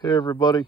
Hey everybody.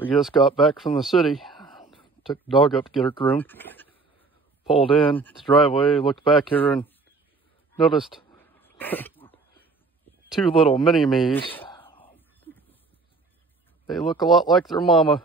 We just got back from the city. Took the dog up to get her groomed. Pulled in the driveway, looked back here and noticed two little mini-me's. They look a lot like their mama.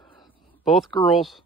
Both girls.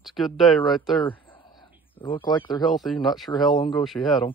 It's a good day right there. They look like they're healthy. Not sure how long ago she had them.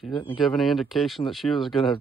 She didn't give any indication that she was going to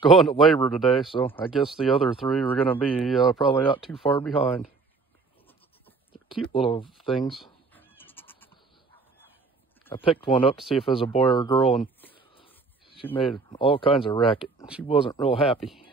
going to labor today, so I guess the other three were going to be uh, probably not too far behind. They're cute little things. I picked one up to see if it was a boy or a girl, and she made all kinds of racket. She wasn't real happy.